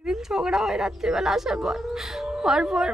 একদিন ঝগড়া হয় রাত্রিবেলা আসার পর। হওয়ার পর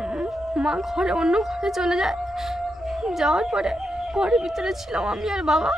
মা ঘরে অন্য ঘরে চলে যায়। যাওয়ার পরে ঘরের ভিতরে ছিলাম আমি আর বাবা।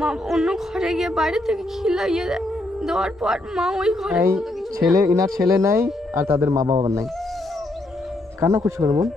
মা অন্য ঘরে গিয়ে বাইরে থেকে খিলাইয়ে দেয়। দেওয়ার পর মা ওই ঘরে ছেলে ইনার ছেলে নাই আর তাদের মা বাবা নাই। কান্না করছ কেন বোন?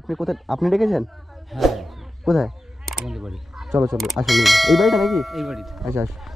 আপনি কোথায় আপনি ডেকেছেন? হ্যাঁ। কোথায়? আমাদের বাড়ি। চলো চলো আসুন। এই বাড়িটা নাকি? এই বাড়িতে। আচ্ছা আসুন।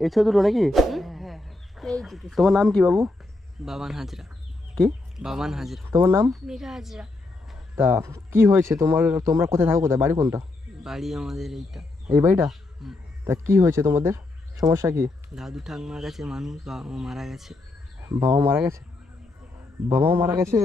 এই ছেলে দুটো নাকি? তোমার নাম কি বাবু? বাবান হাজরা। কি? বাবান হাজরা। তোমার নাম? মেঘা হাজরা। তা কি হয়েছে? তোমার তোমরা কোথায় থাকো কোথায়? বাড়ি কোনটা? বাড়ি আমাদের এইটা। এই বাড়িটা? তা কি হয়েছে তোমাদের? সমস্যা কি? দাদু ঠাকমার কাছে মানুষ বাবা মা মারা গেছে। বাবা মারা গেছে? বাবা মারা গেছে?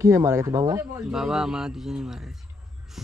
কি হয়ে মারা গেছে? বাবা বাবা মা দুজনেই মারা গেছে।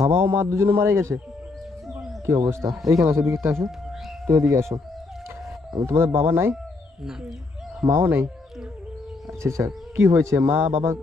বাবা ও মা দুজনে মারা গেছে? কি অবস্থা? এইখানে আসো দিকে আসো। তুমি এদিকে আসো। তোমাদের বাবা নাই? না। মাও নেই? আচ্ছা আচ্ছা কি হয়েছে? মা বাবা?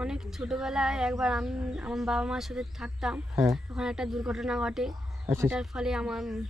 অনেক ছোটবেলায় একবার আমি আমার বাবা মার সাথে থাকতাম। হ্যাঁ। তখন একটা দুর্ঘটনা ঘটে। আচ্ছা ওটার ফলে আমার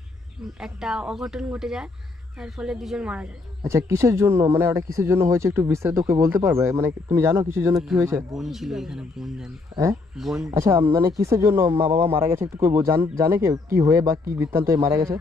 একটা অঘটন ঘটে যায়। তার ফলে দুজন মারা যায়। আচ্ছা কিসের জন্য? মানে ওটা কিসের জন্য হয়েছে? একটু বিস্তারিত করে বলতে পারবে? মানে তুমি জানো কিসের জন্য কি হয়েছে? বোন ছিল এখানে বোন জানে। হ্যাঁ? বোন আচ্ছা মানে কিসের জন্য মা বাবা মারা গেছে? একটু বল- জানে কেউ? কি হয়ে বা কি বৃত্তান্ত হয়ে মারা গেছে?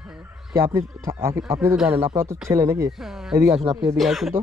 কি আপনি আপনি তো জানেন আপনার তো ছেলে নাকি? এদিকে আসুন আপনি এদিকে আসুন তো।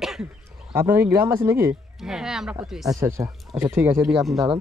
আপনার কি গ্রাম আছে নাকি? হ্যাঁ আমরা আচ্ছা আচ্ছা আচ্ছা ঠিক আছে এদিকে আপনি দাঁড়ান।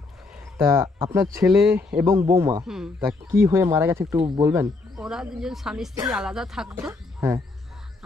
তা আপনার ছেলে এবং বৌমা তা কি হয়ে মারা গেছে একটু বলবেন? ওরা দুজন স্বামী স্ত্রী আলাদা থাকতো। হ্যাঁ।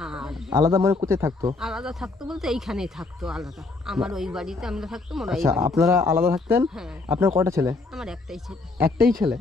আর আলাদা মানে কোথায় থাকতো? আলাদা থাকতো বলতে এইখানেই থাকতো আলাদা। আমার ওই বাড়িতে আমরা থাকতাম ওরা আচ্ছা আপনারা আলাদা থাকতেন? হ্যাঁ। আপনার কটা ছেলে? আমার একটাই ছেলে। একটাই ছেলে?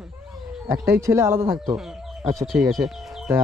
একটাই ছেলে আলাদা থাকতো? হ্যাঁ। আচ্ছা ঠিক আছে। তা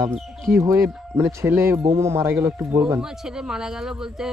কি হয়ে মানে ছেলে বৌমা মারা গেল একটু বলবেন? বৌমা ছেলে মারা গেল বলতে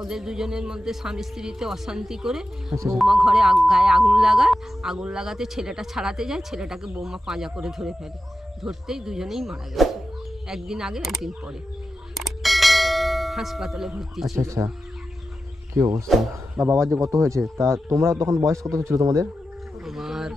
ওদের দুজনের মধ্যে স্বামী স্ত্রীতে অশান্তি করে আচ্ছা বৌমা ঘরে গায়ে আগুন লাগায়। আগুন লাগাতে ছেলেটা ছাড়াতে যায় ছেলেটাকে বৌমা পাঁজা করে ধরে ফেলে। ধরতেই দুজনেই মারা গেছে একদিন আগে একদিন পরে। হাসপাতালে ভর্তি আচ্ছা আচ্ছা। কি অবস্থা? বা বাবার যে কত হয়েছে তা তোমরা তখন বয়স কত ছিল তোমাদের? আমার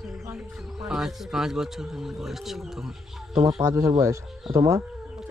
পাঁচ পাঁচ বছর বয়স ছিল তখন। তোমার পাঁচ বছর বয়স। আর তোমার?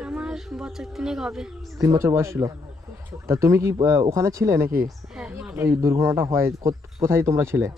আমার বছর তিনেক হবে। তিন বছর বয়স ছিল। তা তুমি কি আহ, ওখানে ছিলে নাকি? হ্যাঁ। এই দুর্ঘটনাটা হয় কোথ- কোথায় তোমরা ছিলে?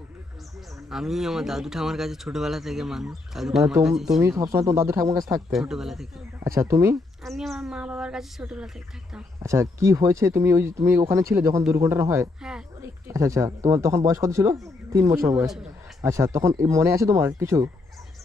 আমি আমার দাদু ঠামার কাছে ছোটবেলা থেকে মানুষ দাদু মানে তুম- কাছে তুমি সবসময় তোমার দাদু ঠাকুমার কাছে থাকতে? ছোটবেলা থেকে। আচ্ছা তুমি? আমি আমার মা বাবার কাছে ছোটবেলা থেকে থাকতাম। আচ্ছা কি হয়েছে? তুমি ওই তুমি ওখানে ছিলে যখন দুর্ঘটনা হয়? হ্যাঁ। আচ্ছা আচ্ছা। তোমার তখন বয়স কত ছিল? তিন বছর বয়স। আচ্ছা তখন এই মনে আছে তোমার কিছু?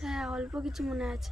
হ্যাঁ অল্প কিছু মনে আছে।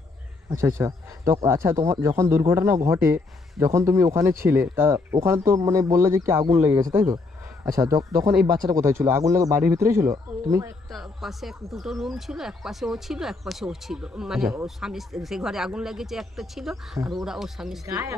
আচ্ছা আচ্ছা। তো আচ্ছা তোমার যখন দুর্ঘটনা ঘটে যখন তুমি ওখানে ছিলে তা ওখানে তো মানে বললে যে কি আগুন লেগে গেছে তাই তো? আচ্ছা তখ- তখন এই বাচ্চাটা কোথায় ছিল? আগুন লেগে বাড়ির ভিতরেই ছিল? তুমি? একটা পাশে এক দুটো রুম ছিল এক পাশে ও ছিল এক পাশে ও ছিল। মানে ও স্বামী সে ঘরে আগুন লেগেছে একটা ছিল আর ওরা ওর স্বামী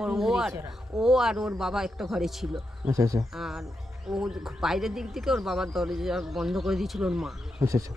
ও আর ও আর ওর বাবা একটা ঘরে ছিল। আচ্ছা আচ্ছা। আর ও বাইরের দিক থেকে ওর বাবার দরজা বন্ধ করে দিয়েছিল ওর মা। আচ্ছা আচ্ছা।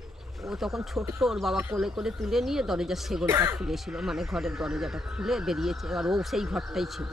ও তখন ছোট্ট ওর বাবা কোলে করে তুলে নিয়ে দরজার সেগলটা খুলেছিল মানে ঘরের দরজাটা খুলে বেরিয়েছে আর ও সেই ঘরটাই ছিল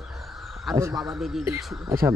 আর ওর বাবা বেরিয়ে গিয়েছিল। আচ্ছা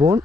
বোন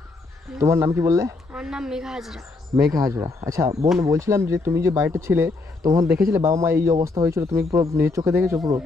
তোমার নাম কি বললে? আমার নাম মেঘা হাজরা। মেঘা হাজরা। আচ্ছা বোন বলছিলাম যে তুমি যে বাড়িতে ছিলে তখন দেখেছিলে বাবা মা এই অবস্থা হয়েছিল তুমি পুরো নিজের চোখে দেখেছ পুরো?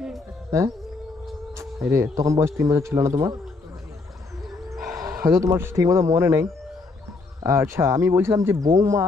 হ্যাঁ? রে তখন বয়স তিন বছর ছিল না তোমার? হয়তো তোমার ঠিকমতো মনে নেই। আচ্ছা আমি বলছিলাম যে বৌমা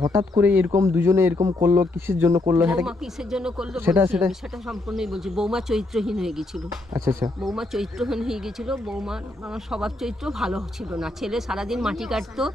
হঠাৎ করে এরকম দুজনে এরকম করল কিসের জন্য করল সেটা বৌমা কিসের জন্য করল সেটা- সেটা- সেটা সম্পূর্ণই বলছি বৌমা চরিত্রহীন হয়ে গেছিল। আচ্ছা আচ্ছা। বৌমা চরিত্রহীন হয়ে গেছিল বৌমা আমার স্বভাব চরিত্র ভালো ছিল না। ছেলে সারাদিন মাটি কাটতো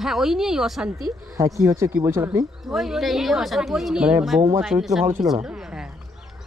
হ্যাঁ ওই নিয়েই অশান্তি। হ্যাঁ কি হচ্ছে কি বলছেন আপনি? ওই নিয়ে মানে বৌমা চরিত্র ভালো ছিল না?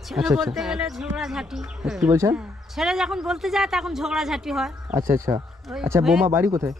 ছেলে আচ্ছা, বলতে গেলে ঝগড়াঝাটি। কি বলছেন? ছেলে যখন বলতে যায় তখন ঝগড়াঝাটি হয়। আচ্ছা আচ্ছা। আচ্ছা বৌমা বাড়ি কোথায়?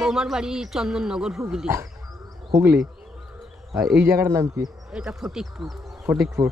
বৌমার বাড়ি চন্দননগর হুগলি। হুগলি। আর এই জায়গাটার নাম কি? এটা ফটিকপুর। ফটিকপুর।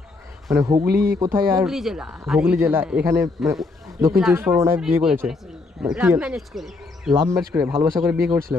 মানে হুগলি কোথায় আর হুগলি জেলা। হুগলি জেলা এখানে মানে দক্ষিণ চব্বিশ পরগনায় বিয়ে করেছে। মানে কি লাভ ম্যানেজ করে। ম্যারেজ করে ভালোবাসা করে বিয়ে করেছিল।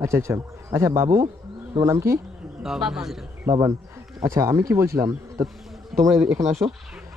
আচ্ছা আচ্ছা। আচ্ছা বাবু তোমার নাম কি? বাবান। আচ্ছা আমি কি বলছিলাম? তা তোমরা এখানে আসো।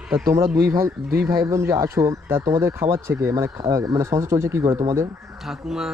তা তোমরা দুই ভাই দুই ভাই বোন যে আছো তা তোমাদের খাওয়াচ্ছে কে মানে মানে সংসার চলছে কি করে তোমাদের? ঠাকুমা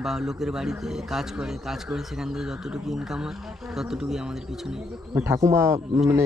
বা লোকের বাড়িতে কাজ করে কাজ করে সেখান থেকে যতটুকু ইনকাম হয় ততটুকুই আমাদের পিছনে। মানে ঠাকুমা মানে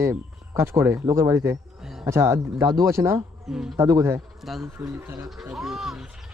কাজ করে লোকের বাড়িতে? হ্যাঁ। আচ্ছা দাদু আছে না? দাদু কোথায়? দাদুর শরীর খারাপ দাদু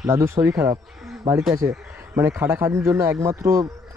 দাদুর শরীর খারাপ বাড়িতে আছে? মানে খাটাখাটির জন্য একমাত্র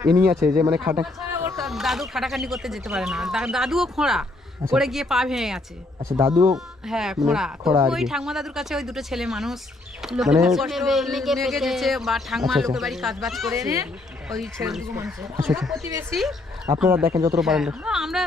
ইনি আছে যে মানে খাটা দাদু খাটাখাটি করতে যেতে পারে না। দাদুও খোঁড়া। পড়ে গিয়ে পা ভেঙে গেছে। আচ্ছা দাদু হ্যাঁ মানে খোঁড়া। খোঁড়া তো ওই। ঠাকমা দাদুর কাছে ওই দুটো ছেলে মানুষ। মানে কষ্ট লেগে যেছে বা ঠাকমা আচ্ছা, আচ্ছা। লোকের বাড়ি কাজ বাজ করে এনে ওই ছেলে দুটো মানুষ। আচ্ছা, আচ্ছা। প্রতিবেশী। আপনারা দেখেন যতটা পারেন। হ্যাঁ, আমরা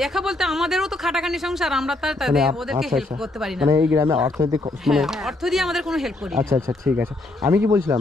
দেখা বলতে আমাদেরও তো খাটাখানি সংসার আমরা তার মানে তাদের ওদেরকে আচ্ছা হেল্প আচ্ছা। করতে পারি না। মানে এই গ্রামে অর্থনৈতিক মানে হ্যাঁ, অর্থ দিয়ে আমাদের কোনো হেল্প করি আচ্ছা আচ্ছা ঠিক আছে। আমি কি বলছিলাম?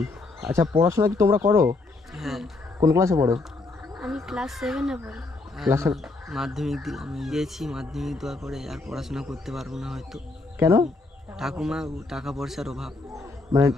আচ্ছা পড়াশোনা কি তোমরা করো? হ্যাঁ। কোন ক্লাসে পড়ো? আমি ক্লাস সেভেনে পড়ি। আর ক্লাসের- মাধ্যমিক দিলাম দিয়েছি মাধ্যমিক দেওয়ার পরে আর পড়াশোনা করতে পারব না হয়তো। কেন? ঠাকুমা টাকা পয়সার অভাব। মানে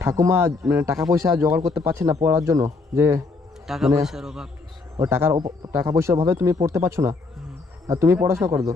ঠাকুমা মানে টাকা পয়সা জোগাড় করতে পারছে না পড়ার জন্য? যে টাকা মানে- পয়সার অভাব। ও টাকার টাকা পয়সার অভাবে তুমি পড়তে পারছ না? আর তুমি পড়াশোনা করো তো?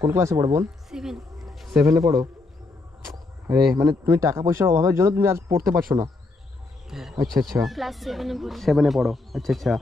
কোন ক্লাসে পড়ো বোন? সেভেন সেভেনে পড়ো? আরে মানে তুমি টাকা পয়সার অভাবের জন্য তুমি আজ পড়তে পারছ না। আচ্ছা আচ্ছা। সেভেনে পড়ো। আচ্ছা আচ্ছা।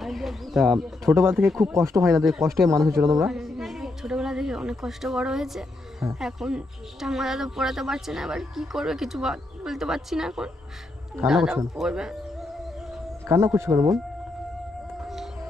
তা ছোটোবেলা থেকে খুব কষ্ট হয় না? তো কষ্ট হয়ে মানুষ হচ্ছিল তোমরা? ছোটবেলা থেকে অনেক কষ্ট বড় হয়েছে। হ্যাঁ। এখন ঠাম্মা দাদা পড়াতে পারছে না এবার কি করবে কিছু বা- বলতে পারছি না এখন। কান্না করছ কেন? পড়বে। কান্না করছ কেন বোন?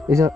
এসব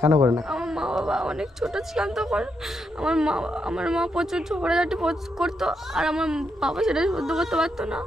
কান্না করে না? আমার মা বাবা অনেক ছোট ছিলাম তখন। আমার মা আমার মা প্রচুর ঝগড়াঝাটি করতো আর আমার বাবা সেটা সহ্য করতে পারতো না।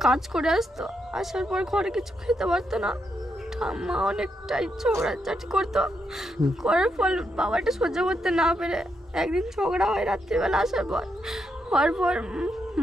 কাজ করে আসতো। আসার পর ঘরে কিছু খেতে পারতো না। ঠাম্মা অনেকটাই ঝগড়াঝাটি করতো। করার ফল বাবাটা সহ্য করতে না পেরে একদিন ঝগড়া হয় রাত্রিবেলা আসার পর। হওয়ার পর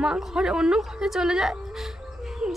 মা ঘরে অন্য ঘরে চলে যায়।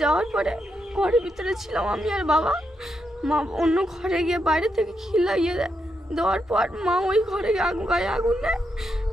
যাওয়ার পরে ঘরের ভিতরে ছিলাম আমি আর বাবা। মা অন্য ঘরে গিয়ে বাইরে থেকে খিল লাগিয়ে দেয়। দেওয়ার পর মা ওই ঘরে গিয়ে আগুন গায়ে আগুন দেয়।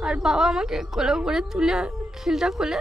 আর বাবা আমাকে কোলে করে তুলে খিলটা খুলে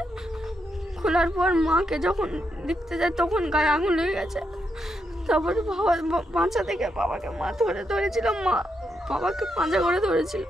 খোলার পর মাকে যখন দেখতে যায়, তখন গায়ে আঙুল হয়ে গেছে। তারপরে বাবা বাঁচা থেকে বাবাকে মা ধরে ধরেছিল, মা বাবাকে পাঁজা করে ধরেছিল।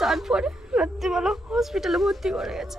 তারপরে রাত্রিবেলা হসপিটালে ভর্তি করে গেছে।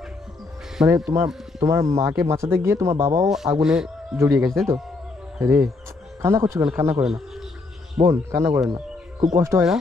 মানে তোমার তোমার মাকে বাঁচাতে গিয়ে তোমার বাবাও আগুনে জড়িয়ে গেছে, তাই তো? রে কান্না করছ কেন? কান্না করে না। বোন, কান্না করে না। খুব কষ্ট হয় না?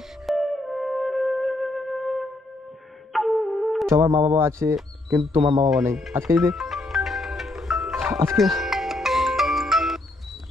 সবার মা বাবা আছে, কিন্তু তোমার মা বাবা নেই। আজকে যদি আজকে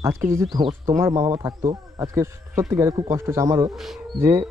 আজকে যদি তোমার মা বাবা থাকতো, আজকে সত্যিকারে খুব কষ্ট হচ্ছে আমারও যে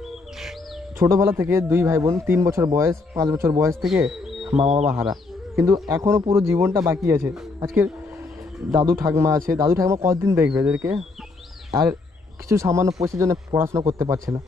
ছোটোবেলা থেকে দুই ভাই বোন, তিন বছর বয়স, পাঁচ বছর বয়স থেকে মা বাবা হারা। কিন্তু এখনও পুরো জীবনটা বাকি আছে। আজকের দাদু ঠাকমা আছে। দাদু ঠাকমা কতদিন দেখবে এদেরকে? আর কিছু সামান্য পয়সার জন্য পড়াশোনা করতে পারছে না।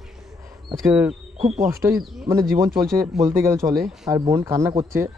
আজকে খুব কষ্টই মানে জীবন চলছে বলতে গেলে চলে। আর বোন কান্না করছে।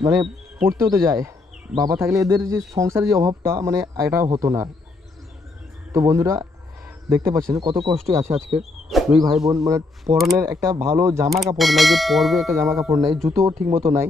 মানে পড়তেও তো যায়। বাবা থাকলে এদের যে সংসারের যে অভাবটা মানে এটা হতো না তো বন্ধুরা দেখতে পাচ্ছেন কত কষ্টই আছে আজকে দুই ভাই বোন মানে পরনের একটা ভালো জামা কাপড় নাই যে পরবে একটা জামা কাপড় নাই জুতো ঠিক মতো নাই।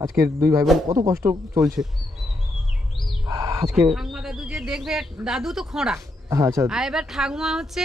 আজকে দুই ভাই বোন কত কষ্ট চলছে। আজকে দাদু যে দেখবে দাদু তো খোঁড়া। হ্যাঁ আচ্ছা। আর এবার ঠাকুমা হচ্ছে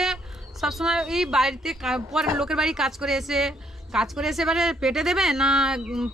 সবসময় এই বাড়িতে পরের লোকের বাড়ি কাজ করে এসে কাজ করে এসে এবারে পেটে দেবে না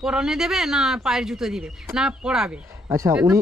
পরনে দেবে না পায়ের জুতো দিবে না পড়াবে আচ্ছা উনি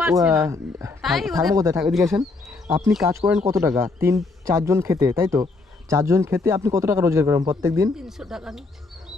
থাকব কোথায় থাক- এদিকে আসেন আপনি কাজ করেন কত টাকা? তিন চারজন খেতে তাই তো? চারজন খেতে আপনি কত টাকা রোজগার করেন প্রত্যেক দিন তিনশো টাকা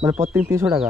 মানে প্রত্যেক তিনশো টাকা?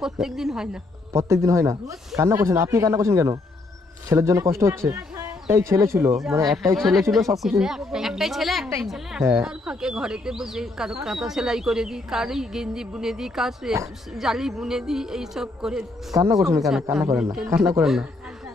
প্রত্যেক দিন হয় না। প্রত্যেক দিন হয় না? কান্না করছেন? আপনি কান্না করছেন কেন? ছেলের জন্য কষ্ট হচ্ছে। একটাই ছেলে ছিল মানে একটাই ছেলে ছিল সব কিছু একটাই ছেলে একটাই হ্যাঁ। ফাঁকে ঘরেতে বসে কারও কাঁথা সেলাই করে দিই কারোই গেঞ্জি বুনে দিই কার জালি বুনে দিই এইসব করে কান্না করছেন কেন? কান্না করেন না কান্না করেন না।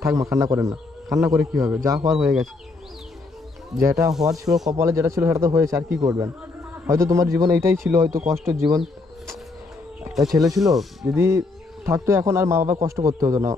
থাকমা কান্না করেন না। কান্না করে কি হবে? যা হওয়ার হয়ে গেছে। যেটা হওয়ার ছিল, কপালে যেটা ছিল, সেটা তো হয়েছে, আর কি করবেন? হয়তো তোমার জীবন এইটাই ছিল, হয়তো কষ্টের জীবন। একটা ছেলে ছিল, যদি থাকতো এখন আর মা বাবা কষ্ট করতে হতো না।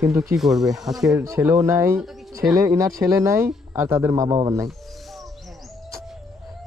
কিন্তু কি করবে? আজকে ছেলেও নাই, ছেলে, ইনার ছেলে নাই, আর তাদের মা বাবা নাই।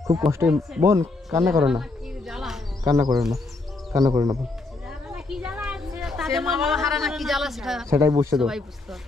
খুব কষ্টে বোন, কান্না করো না। কান্না করো না, কান্না করো না, বোন সে মা বাবা হারা না কি জ্বালা সেটা সেটাই তো। বুঝতে হবে।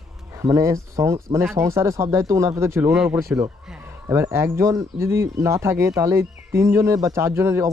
মানে সং- মানে সংসারে সব দায়িত্ব ওনার উপরে ছিল ওনার উপরে ছিল। হ্যাঁ। এবার একজন যদি না থাকে তাহলে তিনজনের বা চারজনের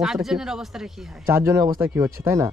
কি চারজনের হয়? অবস্থা কি হচ্ছে তাই না?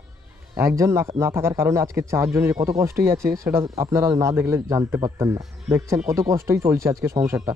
একজন না না থাকার কারণে আজকে চারজনের কত কষ্টই আছে সেটা আপনারা না দেখলে জানতে পারতেন না। দেখছেন কত কষ্টই চলছে আজকে সংসারটা।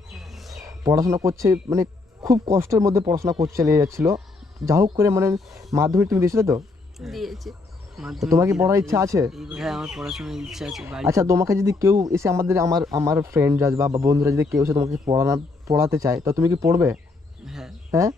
পড়াশোনা করছে মানে খুব কষ্টের মধ্যে পড়াশোনা করছে চলে যাচ্ছিল। যা হোক করে মানে মাধ্যমিক তুমি দিয়েছিলে তো? দিয়েছে। তোমার কি পড়ার ইচ্ছা আছে? হ্যাঁ আমার পড়াশোনার ইচ্ছা আছে আচ্ছা তোমাকে যদি কেউ এসে আমাদের আমার আমার ফ্রেন্ড বা বা বন্ধুরা যদি কেউ এসে তোমাকে পড়ানো পড়াতে চায় তো তুমি কি পড়বে? হ্যাঁ। হ্যাঁ?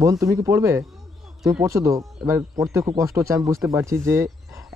বোন তুমি কি পড়বে? তুমি পড়ছো তো? এবার পড়তে খুব কষ্ট হচ্ছে আমি বুঝতে পারছি যে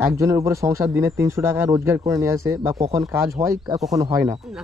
একজনের উপরে সংসার দিনে তিনশো টাকা রোজগার করে নিয়ে আসে বা কখন কাজ হয় আর কখন হয় না। না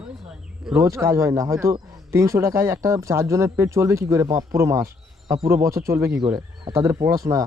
রোজ কাজ হয় না হয়তো তিনশো টাকায় একটা চারজনের পেট চলবে কি করে পুরো মাস বা পুরো বছর চলবে কি করে? আর তাদের পড়াশোনা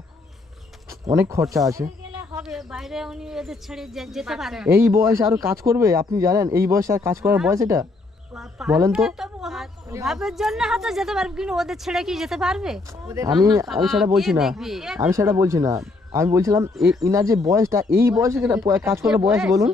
অনেক খরচা আছে। এই বয়সে আরও কাজ করবে? আপনি জানেন এই বয়সে আর কাজ করার বয়স এটা? বলেন তো। তবু অভাব- অভাবের জন্য হয়তো যেতে পারবে কিন্তু ওদের ছেড়ে কি যেতে পারবে? আমি আমি সেটা বলছি না। আমি সেটা বলছি না। আমি বলছিলাম এই ইনার যে বয়সটা এই বয়সে যেটা কাজ করার বয়স বলুন।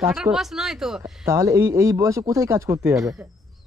কাজ তাহলে এই এই বয়সে কোথায় কাজ করতে যাবে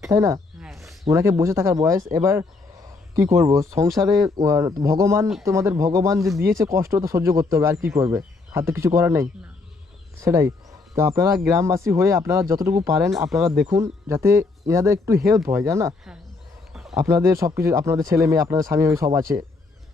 তাই না? হ্যাঁ। ওনাকে বসে থাকার বয়স। এবার কি করব? সংসারে ভগবান তোমাদের ভগবান যে দিয়েছে কষ্ট তো সহ্য করতে হবে আর কি করবে? হাতে কিছু করার নেই? সেটাই। তো আপনারা গ্রামবাসী হয়ে আপনারা যতটুকু পারেন আপনারা দেখুন যাতে এনাদের একটু হেল্প হয় জানা? হ্যাঁ। আপনাদের সব কিছু আপনাদের ছেলে মেয়ে আপনাদের স্বামী মেয়ে সব আছে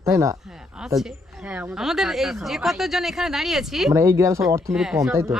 তাই না? হ্যাঁ আছে। হ্যাঁ আমাদের যে কতজন এখানে দাঁড়িয়েছি মানে এই গ্রামে সব অর্থনীতি কম তাই তো?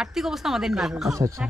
আর্থিক অবস্থা আমাদের নেই। আচ্ছা আচ্ছা।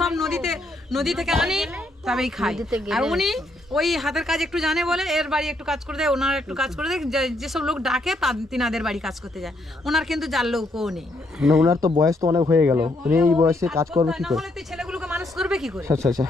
সব নদীতে নদী থেকে আনি তবেই খাই। আর উনি ওই হাতের কাজ একটু জানে বলে এর বাড়ি একটু কাজ করে দেয় ওনার একটু কাজ করে দেয় যে- যেসব লোক ডাকে তা তিনাদের বাড়ি কাজ করতে যায়। ওনার কিন্তু যার লোকও নেই। মানে ওনার তো বয়স তো অনেক হয়ে গেল। উনি এই বয়সে কাজ করবে কি করে? তুই ছেলেগুলোকে মানুষ করবে কি করে? আচ্ছা আচ্ছা।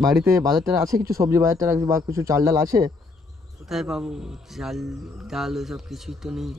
বাড়িতে বাজারটা আছে কিছু? সবজি বাজারটা বা কিছু চাল ডাল আছে? কোথায় পাবো? চাল ডাল ওইসব কিছুই তো নেই।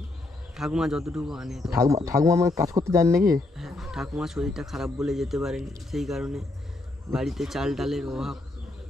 ঠাকুমা যতটুকু আনে ঠাকুমা ঠাকুমা আমার কাজ করতে জান নাকি? হ্যাঁ ঠাকুমার শরীরটা খারাপ বলে যেতে পারেনি সেই কারণে বাড়িতে চাল ডালের অভাব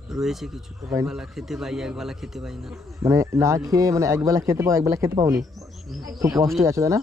রয়েছে কিছু। একবেলা খেতে পাই একবেলা খেতে পাই না। মানে না খেয়ে মানে একবেলা খেতে পাও একবেলা খেতে পাওনি? খুব কষ্টই আছে তাই না?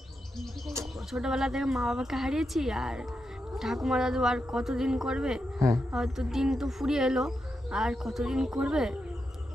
ছোটবেলা থেকে মা বাবাকে হারিয়েছি আর ঠাকুমা দাদু আর কতদিন করবে? হ্যাঁ। হয়তো দিন তো ফুরিয়ে এলো আর কতদিন করবে?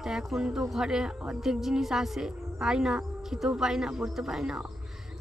তা এখন তো ঘরে অর্ধেক জিনিস আসে পাই না খেতেও পাই না পড়তে পাই না।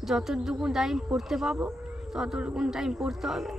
যতটুকু টাইম পড়তে পাবো ততটুকু টাইম পড়তে হবে।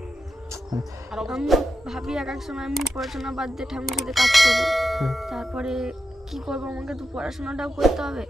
আমি ভাবি এক এক সময় আমি পড়াশোনা বাদ দিয়ে ঠাকুমার সাথে কাজ করব তারপরে কি করব? আমাকে তো পড়াশোনাটাও করতে হবে।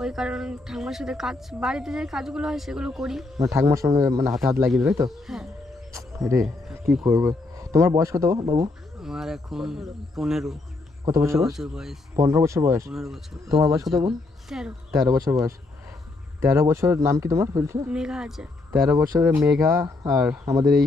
ওই কারণে ঠাকুমার সাথে কাজ বাড়িতে যে কাজগুলো হয় সেগুলো করি। মানে ঠাকুমার সঙ্গে মানে হাতে হাত লাগিয়ে দেবে তো? হ্যাঁ। রে কি করবে? তোমার বয়স কত বাবু? আমার এখন পনেরো। কত বছর বয়স? বয়স। পনেরো বছর বয়স। পনেরো বছর তোমার বয়স কত বোন? তেরো। তেরো বছর বয়স। তেরো বছর নাম কি তোমার বলছো? মেঘা আছে তেরো বছরের মেঘা আর আমাদের এই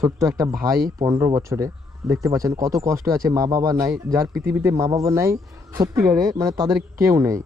ছোট্ট একটা ভাই পনেরো বছরে। দেখতে পাচ্ছেন কত কষ্ট আছে মা বাবা নাই যার পৃথিবীতে মা বাবা নাই সত্যিকারে মানে তাদের কেউ নেই।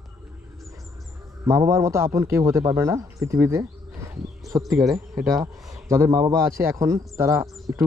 মা বাবার মতো আপন কেউ হতে পারবে না পৃথিবীতে সত্যিকারে। এটা যাদের মা বাবা আছে এখন তারা একটু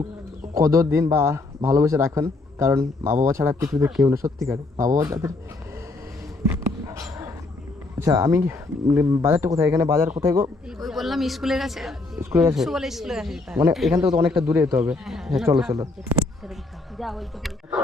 কদর দিন বা ভালোবেসে রাখেন কারণ মা বাবা ছাড়া পৃথিবীতে কেউ নেই সত্যিকারে। মা বাবা যাদের আচ্ছা আমি বাজারটা কোথায়? এখানে বাজার কোথায় গো? ওই বললাম স্কুলের কাছে। স্কুলের কাছে। মানে এখান থেকে তো অনেকটা দূরে যেতে হবে। হ্যাঁ চলো চলো।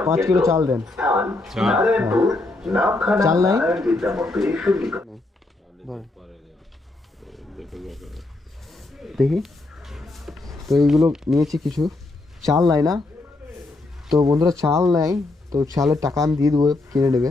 পাঁচ কিলো চাল দেন। চাল। নাই? দেখি। তো এইগুলো নিয়েছি কিছু। চাল নাই না? তো বন্ধুরা চাল নাই। তো চালের টাকা আমি দিয়ে দেবো কিনে নেবে।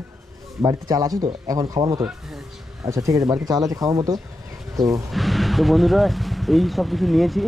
বাড়িতে চাল আছে তো? এখন খাওয়ার মতো? আচ্ছা ঠিক আছে বাড়িতে চাল আছে খাওয়ার মতো। তো তো বন্ধুরা এই সব কিছু নিয়েছি।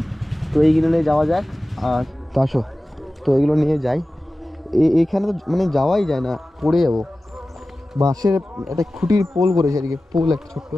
তো এইগুলো নিয়ে যাওয়া যাক। আর তো আসো তো এগুলো নিয়ে যাই। এই এইখানে তো মানে যাওয়াই যায় না পড়ে যাব। বাঁশের একটা খুঁটির পোল করেছে আর কি পোল একটা ছোট্ট।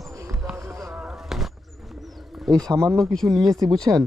এই সামান্য কিছু নিয়ে এসেছি বুঝছেন?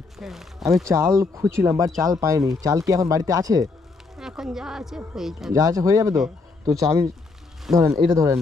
আমি চাল খুঁজছিলাম বাট চাল পাইনি। চাল কি এখন বাড়িতে আছে? এখন যা আছে হয়ে যাবে। যা আছে হয়ে যাবে তো? তো চা আমি ধরেন এটা ধরেন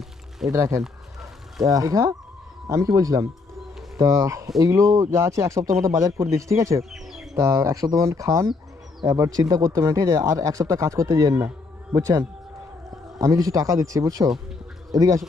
এটা রাখেন। দেখা আমি কি বলছিলাম? তা এইগুলো যা আছে এক সপ্তাহ মতো বাজার করে দিচ্ছি ঠিক আছে? তা এক সপ্তাহ মতো খান এবার চিন্তা করতে হবে না ঠিক আছে? আর এক সপ্তাহ কাজ করতে যেন না বুঝছেন? আমি কিছু টাকা দিচ্ছি বুঝছ? এদিকে আসো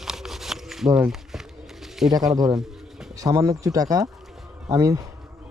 ধরেন এই টাকাটা ধরেন সামান্য কিছু টাকা আমি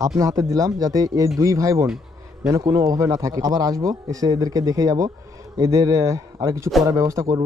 আপনার হাতে দিলাম যাতে এই দুই ভাই বোন যেন কোনো অভাবে না থাকে। আবার আসব এসে এদেরকে দেখে যাব এদের আরও কিছু করার ব্যবস্থা করব।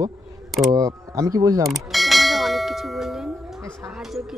তো আমি কি বলছিলাম? অনেক কিছু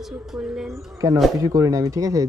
কিছু করলেন? কেন? কিছু করিনি আমি ঠিক আছে?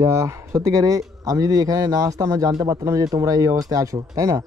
যা সত্যিকারে আমি যদি এখানে না আসতাম আমি জানতে পারতাম যে তোমরা এই অবস্থায় আছো তাই না?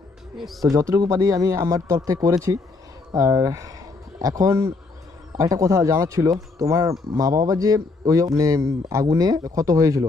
তো যতটুকু পারি আমি আমার তরফ থেকে করেছি। আর এখন আরেকটা কথা জানার ছিল তোমার মা বাবা যে ওই মানে আগুনে ক্ষত হয়েছিল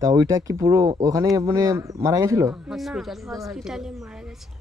তা ওইটা কি পুরো ওখানে মানে মারা গেছিল?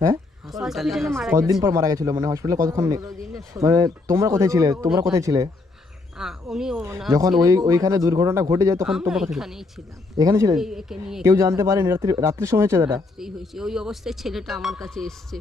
হ্যাঁ? কতদিন পর মারা গেছিল? মানে হসপিটালে কতক্ষণ মানে তোমরা কোথায় ছিলে? তোমরা কোথায় ছিলে? উনি যখন ওই ওইখানে দুর্ঘটনা ঘটে যায় তখন আমরা তোমরা কোথায় এখানেই ছিলাম। এখানে ছিলে এই একে নিয়ে কেউ জানতে পারেনি রাত্রি রাত্রির সময় হয়েছে দাদা? হয়েছে। ওই অবস্থায় ছেলেটা আমার কাছে এসছে।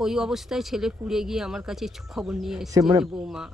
ওই অবস্থায় ছেলে পুড়ে গিয়ে আমার কাছে খবর নিয়ে এসছে মানে- বৌমা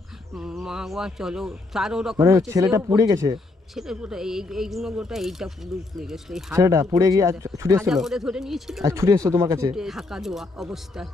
মা গো চলো। তার ওরকম মানে ছেলেটা পুড়ে গেছে? ছেলে গোটা এই এইগুলো গোটা এইটা পুরো পুড়ে গেছিল এই ছেলেটা পুড়ে গিয়ে ছুটে এসেছিল? ধরে নিয়েছিল আর ছুটে এসছো তোমার কাছে? ঢাকা দেওয়া অবস্থায়।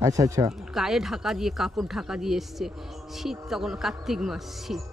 আচ্ছা আচ্ছা। গায়ে ঢাকা দিয়ে কাপড় ঢাকা দিয়ে এসছে। শীত তখন কার্তিক মাস শীত।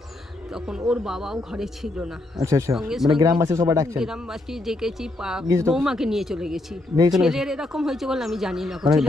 তখন ওর বাবাও ঘরে ছিল না। আচ্ছা আচ্ছা। মানে গ্রামবাসী সবাই ডাকছেন? গ্রামবাসী ডেকেছি বৌমাকে নিয়ে চলে গেছি? ছেলের এরকম হয়েছে বলে আমি জানি না। মানে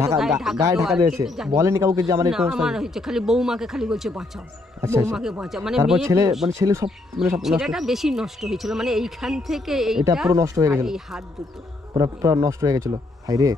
গায়ে ঢাকা দিয়েছে। বলেনি কাউকে যে আমার এরকম আমার হয়েছে খালি বৌমাকে খালি বলছে বাঁচাও। আচ্ছা। বৌমাকে বাঁচাও। মানে তারপর ছেলে মানে ছেলে সব মানে সব ছেলেটা বেশি নষ্ট হয়েছিল। মানে এইখান থেকে এইটা পুরো নষ্ট হয়ে গেছিল। এই হাত দুটো। পুরো পুরো নষ্ট হয়ে গেছিল। হাই রে।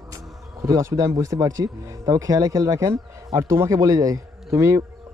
কতই অসুবিধা আমি বুঝতে পারছি। তবে খেয়ালে খেয়াল রাখেন আর তোমাকে বলে যাই তুমি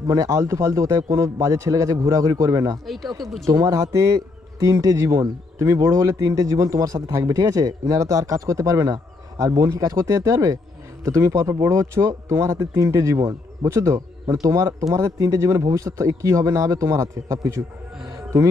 মানে আলতু ফালতু কোথায় কোনো বাজে ছেলের কাছে ঘোরাঘুরি করবে না। তোমার হাতে তিনটে জীবন তুমি বড় হলে তিনটে জীবন তোমার সাথে থাকবে ঠিক আছে? ইনারা তো আর কাজ করতে পারবে না। আর বোন কি কাজ করতে যেতে পারবে? তো তুমি পরপর বড় হচ্ছ তোমার হাতে তিনটে জীবন বুঝছ তো? মানে তোমার তোমার হাতে তিনটে জীবনের ভবিষ্যৎ কী হবে না হবে তোমার হাতে সব কিছু তুমি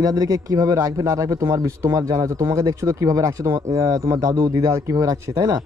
ইনাদেরকে কীভাবে রাখবে না রাখবে তোমার তোমার জানা আছে তোমাকে দেখছ তো কীভাবে রাখছে তোমার তোমার দাদু দিদা কীভাবে রাখছে তাই না?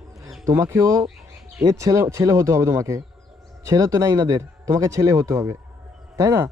তোমাকেও এর ছেলে ছেলে হতে হবে তোমাকে। ছেলে তো না ইনাদের, তোমাকে ছেলে হতে হবে। তাই না?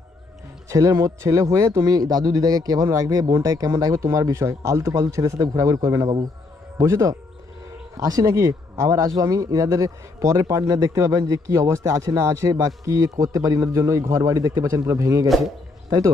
ছেলের মত, ছেলে হয়ে তুমি দাদু দিদাকে কেমন রাখবে, বোনটাকে কেমন রাখবে, তোমার বিষয়। আলতু ফালতু ছেলের সাথে ঘোরাঘুরি করবে না বাবু। বুঝছ তো? আসি নাকি? আবার আসব আমি এনাদের পরের পার্ট পার্টনার দেখতে পাবেন যে কি অবস্থায় আছে, না আছে, বা কী করতে পারি এনাদের জন্য। এই ঘর বাড়ি দেখতে পাচ্ছেন পুরো ভেঙে গেছে। তাই তো?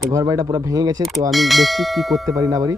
তো ঘর বাড়িটা পুরো ভেঙে গেছে, তো আমি দেখছি কী করতে পারি না পারি।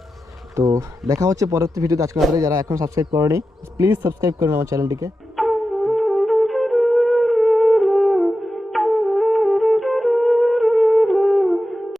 তো দেখা হচ্ছে পরবর্তী ভিডিওতে আজকে যারা এখন সাবস্ক্রাইব করেনি প্লিজ সাবস্ক্রাইব করুন আমার চ্যানেলটিকে